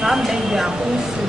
cannot make their own food.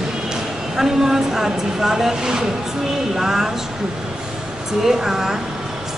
Animals are divided into two large groups. They are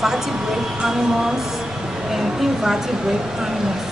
vertebrate animals and invertebrate animals.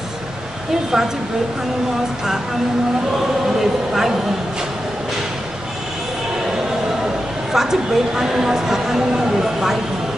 Invertebrate animals are animals with backbone. Vertebrate animals are animals with backbone.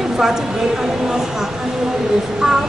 Invertebrate animals are animals without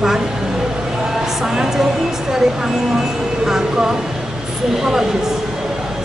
backbone. Scientists who study animals are called zoologists.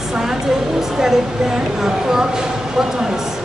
Scientists who study them are called botanists.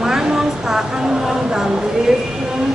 Mammals are animals that live in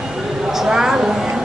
dry land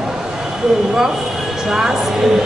with rough, dry skin.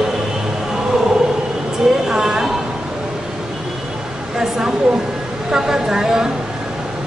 They are, example, crocodile,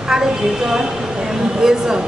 alligator, and lizard.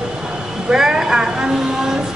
Birds are animals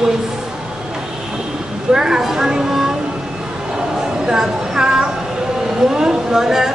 with birds are animals that have warm-blooded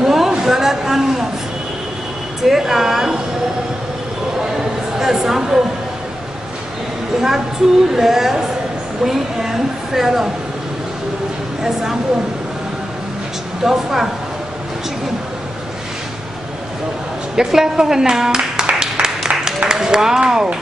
warm-blooded animals. They are, example, they have two legs, wing and feather. Example, doffa, chicken. You clap for her now. Wow.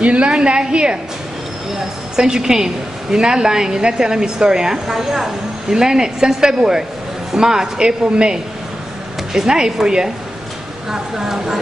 You learned that here Yes. since you came. You're not lying. You're not telling me story, huh? You learned it since February, March, April, May. It's not April yet.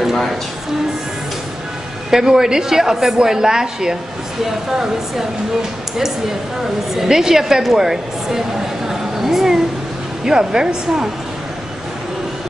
In March. February this year or February last year? This year, February This year, February 7. This year, February. 7, I can't remember. Yeah. You are very smart.